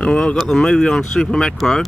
Oh, well, I've got the movie on Super Macro.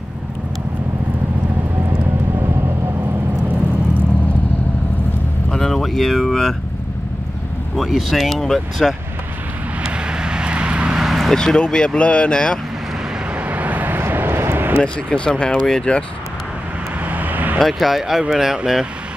I don't know what you uh, what you're seeing, but uh, it should all be a blur now, unless it can somehow readjust. Okay, over and out now.